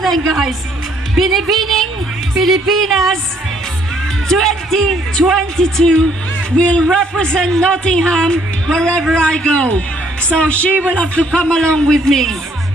then, guys. Binibining Pilipinas 2022 will represent Nottingham wherever I go. So she will have to come along with me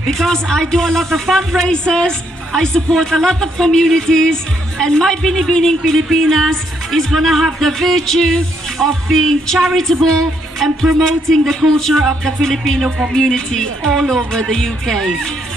because I do a lot of fundraisers, I support a lot of communities, and my Binibining Pilipinas is going to have the virtue of being charitable and promoting the culture of the Filipino community all over the UK.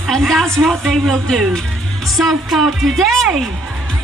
And that's what they will do. So for today,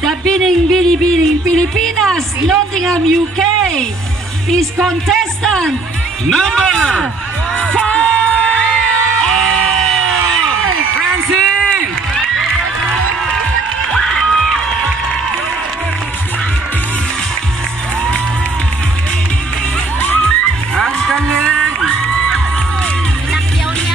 the Bining Bini Bining Pilipinas, Nottingham, UK is contestant Number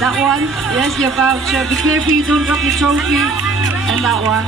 That one, yes, your voucher. Be careful you don't drop your trophy. And that one.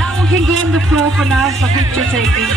That one can go on the floor for now for picture taking.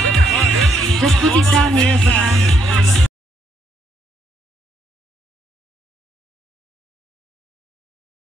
Just put it down here for now.